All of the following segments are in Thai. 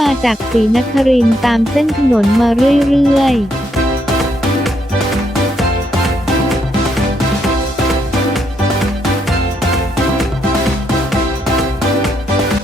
มาจากศรีนครินตามเส้นถนนมาเรื่อยๆ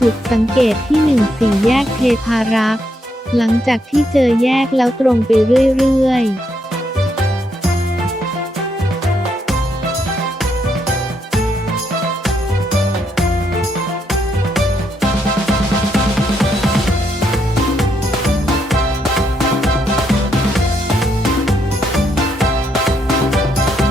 จุดสังเกตที่หนึ่งสี่แยกเทพารักษ์ หลังจากที่เจอแยกแล้วตรงไปเรื่อย ๆ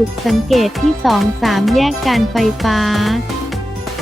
จุดสังเกตที่ 2 3 แยกการไฟฟ้า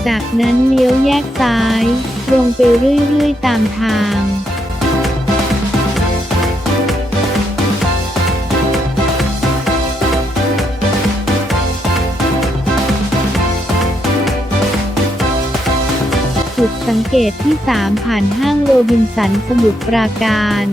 จากนั้นเลี้ยวแยกซ้าย ตรงไปเรื่อยๆ ตามทางจุดสังเกตที่ 3 ผ่านห้างโรบินสันสมุทรปราการ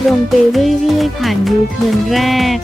ตรงไปเรื่อยๆ ผ่านยูเทิร์นแรก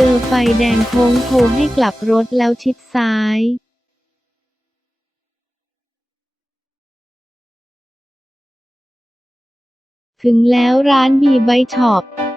เจอไฟแดงโค้งโทรให้กลับรถแล้วชิดซ้ายถึงแล้วร้านบีไบช็อป